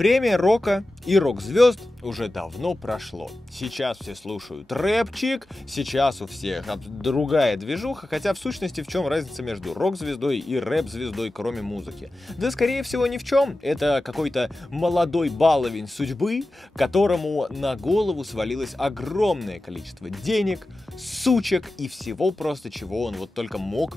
Время рока и рок-звезд уже давно прошло. Сейчас все слушают рэпчик, сейчас у всех другая движуха, хотя в сущности в чем разница между рок-звездой и рэп-звездой, кроме музыки? Да скорее всего ни в чем. Это какой-то молодой баловень судьбы, которому на голову свалилось огромное количество денег, сучек и всего просто чего он вот только мог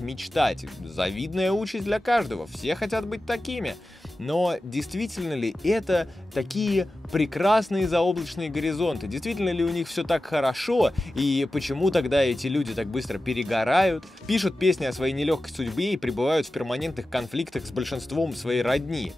мечтать. Завидная участь для каждого, все хотят быть такими. Но действительно ли это такие прекрасные заоблачные горизонты? Действительно ли у них все так хорошо? И почему тогда эти люди так быстро перегорают, пишут песни о своей нелегкой судьбе и пребывают в перманентных конфликтах с большинством своей родни?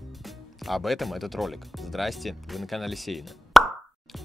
Об этом этот ролик. Здрасте, вы на канале Сейна.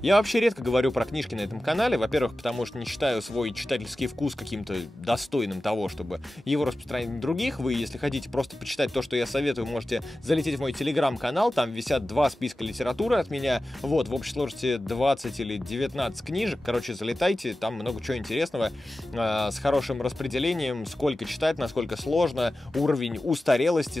Я вообще редко говорю про книжки на этом канале, во-первых, потому что не считаю свой читательский вкус каким-то достойным того, чтобы его распространить на других. Вы, если хотите просто почитать то, что я советую, можете залететь в мой телеграм-канал, там висят два списка литературы от меня, вот, в общей сложности 20 или 19 книжек, короче, залетайте, там много чего интересного, э, с хорошим распределением, сколько читать, насколько сложно, уровень устарелости,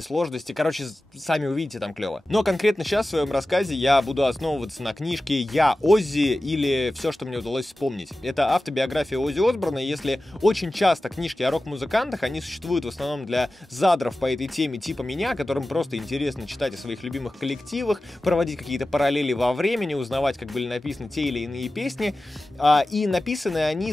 сложности, короче, сами увидите, там клево. Но конкретно сейчас в своем рассказе я буду основываться на книжке «Я Оззи или все, что мне удалось вспомнить. Это автобиография Оззи Осборна, если очень часто книжки о рок-музыкантах, они существуют в основном для задров по этой теме типа меня, которым просто интересно читать о своих любимых коллективах, проводить какие-то параллели во времени, узнавать, как были написаны те или иные песни, а, и написаны они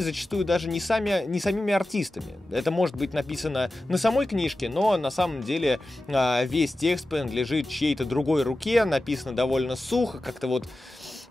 зачастую даже не, сами, не самими артистами. Это может быть написано на самой книжке, но на самом деле а, весь текст принадлежит чьей-то другой руке, написано довольно сухо, как-то вот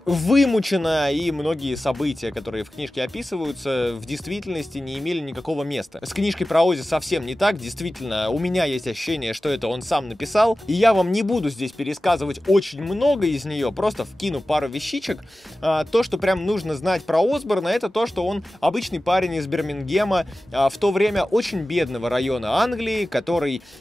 вымучено, и многие события, которые в книжке описываются, в действительности не имели никакого места. С книжкой про Ози совсем не так, действительно, у меня есть ощущение, что это он сам написал, и я вам не буду здесь пересказывать очень много из нее, просто вкину пару вещичек. А, то, что прям нужно знать про Осборна, это то, что он обычный парень из Бирмингема, а, в то время очень бедного района Англии, который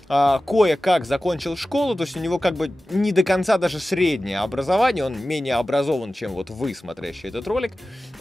а, кое-как закончил школу, то есть у него как бы не до конца даже среднее образование, он менее образован, чем вот вы, смотрящий этот ролик.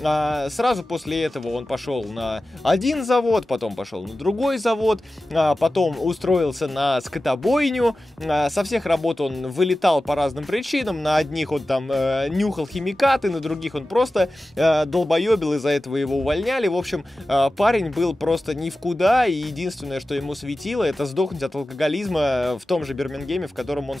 А, сразу после этого он пошел на один завод, потом пошел на другой завод, а, потом устроился на скотобойню. А, со всех работ он вылетал по разным причинам. На одних он там а, нюхал химикаты, на других он просто а, долбоебил, из-за этого его увольняли. В общем, а, парень был просто ни в куда, и единственное, что ему светило, это сдохнуть от алкоголизма в том же Бирмингеме, в котором он,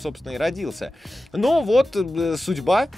собственно, и родился. Но вот э, судьба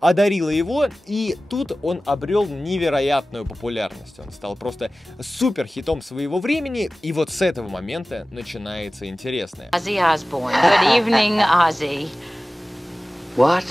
одарила его, и тут он обрел невероятную популярность. Он стал просто супер хитом своего времени, и вот с этого момента начинается интересное. Ozzy Osbourne. Good evening, Ozzy. What?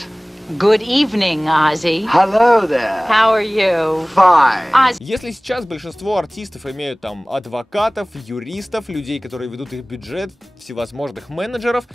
Good evening, Ozzy. Hello there. How are you? Fine. Ozzy. Если сейчас большинство артистов имеют там адвокатов, юристов, людей, которые ведут их бюджет, всевозможных менеджеров,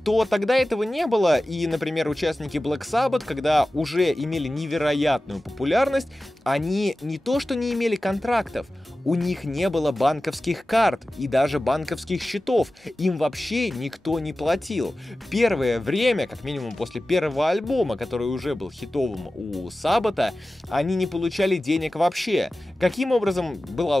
то тогда этого не было. И, например, участники Black Sabbath, когда уже имели невероятную популярность, они не то что не имели контрактов, у них не было банковских карт и даже банковских счетов. Им вообще никто не платил. Первое время, как минимум после первого альбома, который уже был хитовым у Сабата, они не получали денег вообще. Каким образом была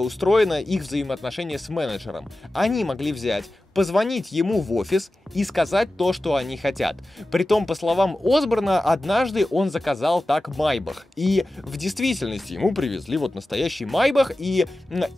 устроена их взаимоотношение с менеджером? Они могли взять позвонить ему в офис и сказать то, что они хотят. Притом, по словам Осборна, однажды он заказал так Майбах. И в действительности ему привезли вот настоящий Майбах, и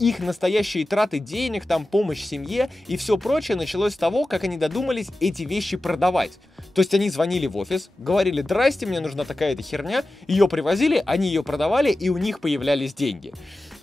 их настоящие траты денег, там помощь семье и все прочее началось с того, как они додумались эти вещи продавать. То есть они звонили в офис, говорили, здрасте, мне нужна такая-то херня, ее привозили, они ее продавали, и у них появлялись деньги.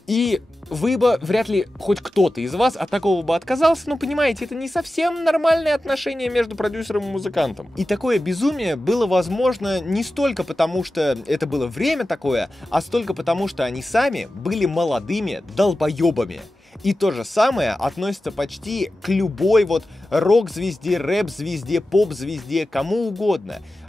И вы бы, вряд ли хоть кто-то из вас от такого бы отказался, но понимаете, это не совсем нормальное отношение между продюсером и музыкантом. И такое безумие было возможно не столько потому, что это было время такое, а столько потому, что они сами были молодыми долбоебами. И то же самое относится почти к любой вот рок-звезде, рэп-звезде, поп-звезде, кому угодно.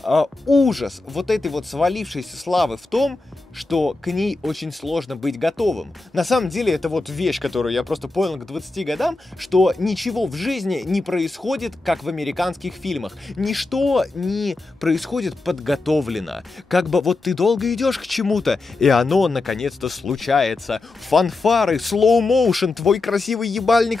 А, ужас вот этой вот свалившейся славы в том, что к ней очень сложно быть готовым. На самом деле это вот вещь, которую я просто понял к 20 годам, что ничего в жизни не происходит, как в американских фильмах. Ничто не происходит подготовлено. Как бы вот ты долго идешь к чему-то, и оно наконец-то случается. Фанфары, слоу-моушен, твой красивый ебальник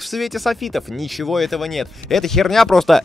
в свете софитов. Ничего этого нет. Эта херня просто...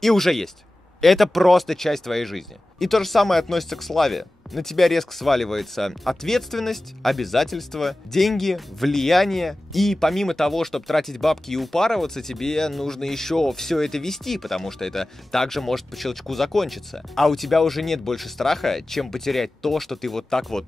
И уже есть. Это просто часть твоей жизни. И то же самое относится к славе. На тебя резко сваливается ответственность, обязательства, деньги, влияние. И помимо того, чтобы тратить бабки и упарываться, тебе нужно еще все это вести, потому что это также может по щелчку закончиться. А у тебя уже нет больше страха, чем потерять то, что ты вот так вот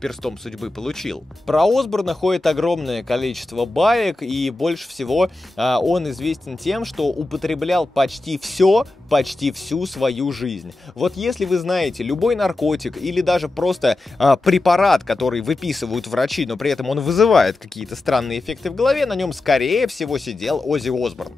перстом судьбы получил. Про Осборна ходит огромное количество баек, и больше всего а, он известен тем, что употреблял почти все, почти всю свою жизнь. Вот если вы знаете любой наркотик или даже просто а, препарат, который выписывают врачи, но при этом он вызывает какие-то странные эффекты в голове, на нем скорее всего сидел Оззи Осборн.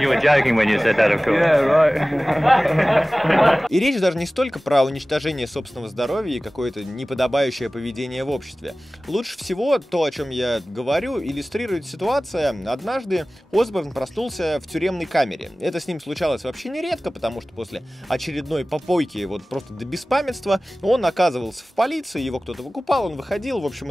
You were joking when you said that, of course. И речь даже не столько про уничтожение собственного здоровья и какое-то неподобающее поведение в обществе. Лучше всего то, о чем я говорю, иллюстрирует ситуация. Однажды Осборн проснулся в тюремной камере. Это с ним случалось вообще нередко, потому что после очередной попойки, вот просто до беспамятства, он оказывался в полиции, его кто-то выкупал, он выходил, в общем,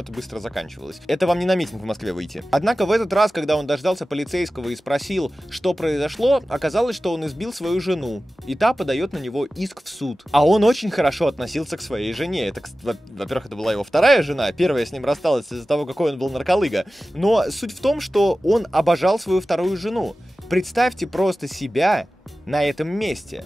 это быстро заканчивалось. Это вам не на митинг в Москве выйти. Однако в этот раз, когда он дождался полицейского и спросил, что произошло, оказалось, что он избил свою жену, и та подает на него иск в суд. А он очень хорошо относился к своей жене. Это, во-первых, это была его вторая жена, первая с ним рассталась из-за того, какой он был нарколыга. Но суть в том, что он обожал свою вторую жену. Представьте просто себя на этом месте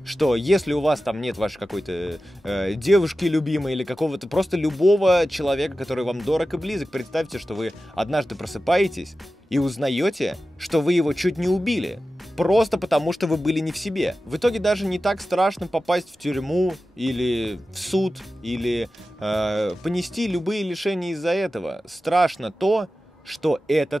что если у вас там нет вашей какой-то э, девушки любимой или какого-то просто любого человека, который вам дорог и близок, представьте, что вы однажды просыпаетесь и узнаете, что вы его чуть не убили. Просто потому, что вы были не в себе. В итоге даже не так страшно попасть в тюрьму или в суд, или э, понести любые лишения из-за этого. Страшно то, что это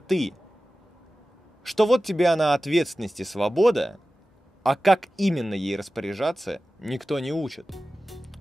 ты. Что вот тебе она ответственность и свобода, а как именно ей распоряжаться, никто не учит.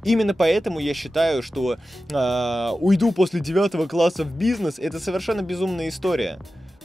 Именно поэтому я считаю, что э, уйду после девятого класса в бизнес это совершенно безумная история.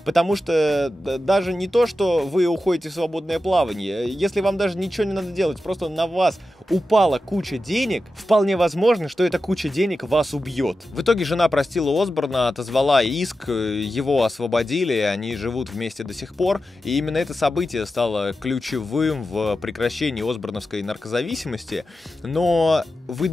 Потому что даже не то, что вы уходите в свободное плавание, если вам даже ничего не надо делать, просто на вас упала куча денег, вполне возможно, что эта куча денег вас убьет. В итоге жена простила Осборна, отозвала иск, его освободили, они живут вместе до сих пор, и именно это событие стало ключевым в прекращении Осборновской наркозависимости. Но вы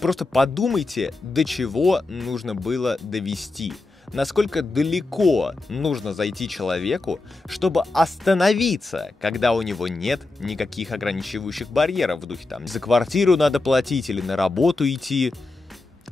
просто подумайте, до чего нужно было довести насколько далеко нужно зайти человеку, чтобы остановиться, когда у него нет никаких ограничивающих барьеров в духе там за квартиру надо платить или на работу идти.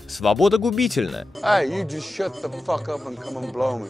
Свобода губительна.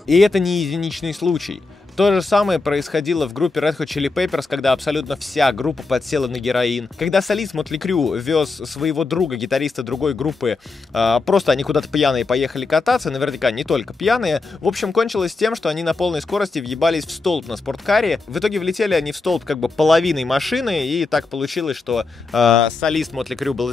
И это не единичный случай. То же самое происходило в группе Red Hot Chili Peppers, когда абсолютно вся группа подсела на героин. Когда солист Мотли Крю вез своего друга, гитариста другой группы, э, просто они куда-то пьяные поехали кататься, наверняка не только пьяные. В общем, кончилось тем, что они на полной скорости въебались в столб на спорткаре. В итоге влетели они в столб как бы половиной машины, и так получилось, что э, солист Мотли Крю был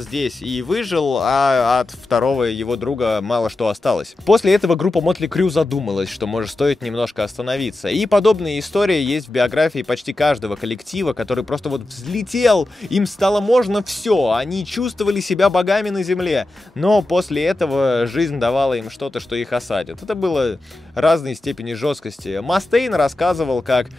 здесь и выжил, а от второго его друга мало что осталось. После этого группа Мотли Крю задумалась, что может стоит немножко остановиться. И подобные истории есть в биографии почти каждого коллектива, который просто вот взлетел, им стало можно все, они чувствовали себя богами на земле, но после этого жизнь давала им что-то, что их осадит. Это было разной степени жесткости. Мастейн рассказывал, как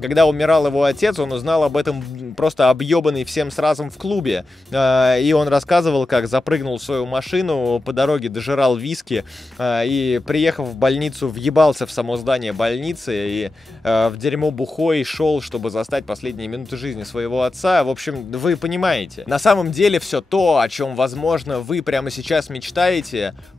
когда умирал его отец, он узнал об этом просто объебанный всем сразу в клубе, а, и он рассказывал, как запрыгнул в свою машину, по дороге дожирал виски, а, и приехав в больницу, въебался в само здание больницы, и э, в дерьмо бухой шел, чтобы застать последние минуты жизни своего отца. В общем, вы понимаете. На самом деле все то, о чем, возможно, вы прямо сейчас мечтаете,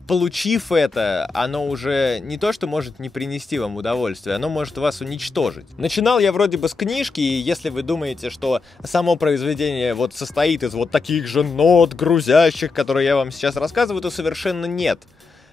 получив это, оно уже не то, что может не принести вам удовольствие, оно может вас уничтожить. Начинал я вроде бы с книжки, и если вы думаете, что само произведение вот состоит из вот таких же нот грузящих, которые я вам сейчас рассказываю, то совершенно нет.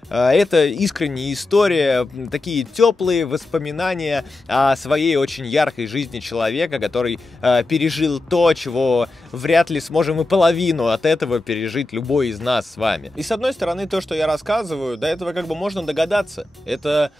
А, это искренняя история, такие теплые воспоминания о своей очень яркой жизни человека, который э, пережил то, чего вряд ли сможем и половину от этого пережить любой из нас с вами. И с одной стороны, то, что я рассказываю, до этого как бы можно догадаться. Это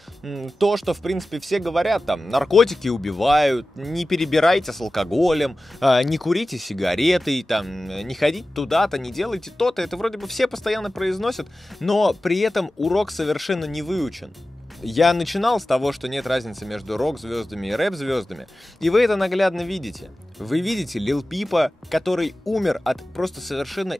то, что, в принципе, все говорят, там, наркотики убивают, не перебирайте с алкоголем, э, не курите сигареты, там, не ходите туда-то, не делайте то-то. Это вроде бы все постоянно произносят, но при этом урок совершенно не выучен. Я начинал с того, что нет разницы между рок-звездами и рэп-звездами, и вы это наглядно видите. Вы видите Лил Пипа, который умер от просто совершенно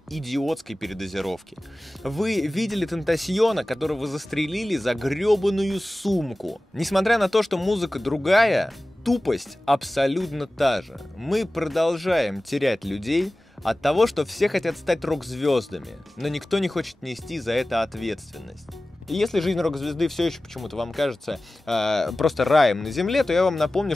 идиотской передозировки. Вы видели Тентасьона, которого застрелили за гребаную сумку. Несмотря на то, что музыка другая, тупость абсолютно та же. Мы продолжаем терять людей от того, что все хотят стать рок-звездами, но никто не хочет нести за это ответственность. И если жизнь рок-звезды все еще почему-то вам кажется э, просто раем на земле, то я вам напомню,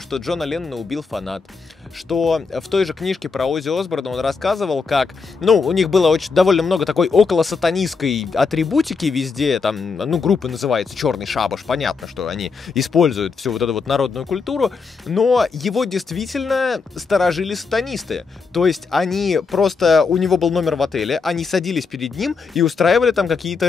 что Джона Леннона убил фанат. Что в той же книжке про Ози Осборна он рассказывал, как, ну, у них было очень довольно много такой около сатанистской атрибутики везде, там, ну, группа называется Черный Шабаш, понятно, что они используют всю вот эту вот народную культуру, но его действительно сторожили сатанисты. То есть они просто, у него был номер в отеле, они садились перед ним и устраивали там какие-то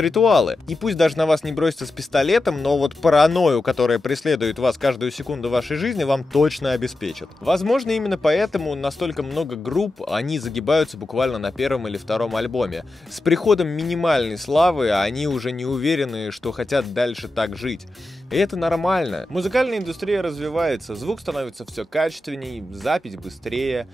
ритуалы. И пусть даже на вас не бросится с пистолетом, но вот паранойю, которая преследует вас каждую секунду вашей жизни, вам точно обеспечат. Возможно, именно поэтому настолько много групп, они загибаются буквально на первом или втором альбоме. С приходом минимальной славы они уже не уверены, что хотят дальше так жить. И это нормально. Музыкальная индустрия развивается, звук становится все качественней, запись быстрее,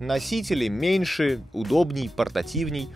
носители меньше, удобней, портативней.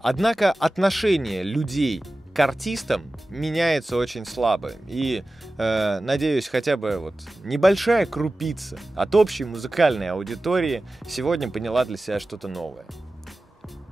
Однако отношение людей к артистам меняется очень слабо. И, э, надеюсь, хотя бы вот небольшая крупица от общей музыкальной аудитории сегодня поняла для себя что-то новое.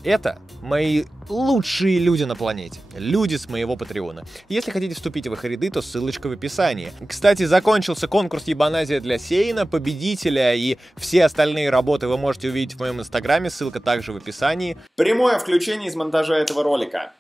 Это мои лучшие люди на планете. Люди с моего патреона. Если хотите вступить в их ряды, то ссылочка в описании. Кстати, закончился конкурс Ебаназия для Сейна, победителя и все остальные работы вы можете увидеть в моем инстаграме, ссылка также в описании. Прямое включение из монтажа этого ролика.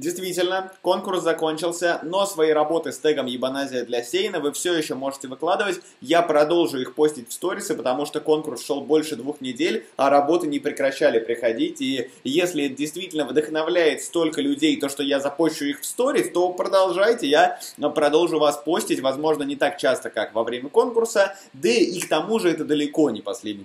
Действительно, конкурс закончился, но свои работы с тегом Ебаназия для Сейна вы все еще можете выкладывать. Я продолжу их постить в сторисы, потому что конкурс шел больше двух недель, а работы не прекращали приходить. И если это действительно вдохновляет столько людей, то, что я запущу их в сторис, то продолжайте, я продолжу вас постить, возможно, не так часто, как во время конкурса. Да и к тому же это далеко не последний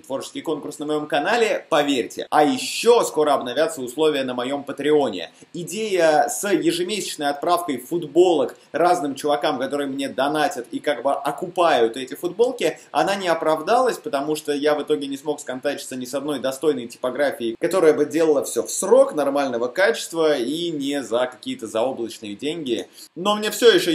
творческий конкурс на моем канале, поверьте. А еще скоро обновятся условия на моем патреоне. Идея с ежемесячной отправкой футболок разным чувакам, которые мне донатят и как бы окупают эти футболки, она не оправдалась, потому что я в итоге не смог сконтачиться ни с одной достойной типографией, которая бы делала все в срок, нормального качества и не за какие-то заоблачные деньги. Но мне все еще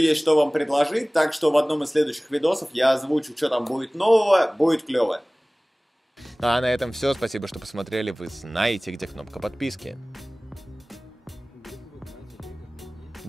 есть что вам предложить, так что в одном из следующих видосов я озвучу, что там будет нового, будет клево. А на этом все. Спасибо, что посмотрели. Вы знаете, где кнопка подписки.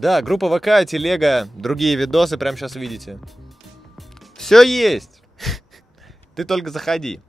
Да, группа ВК, телега, другие видосы прямо сейчас увидите. Все есть. Ты только заходи.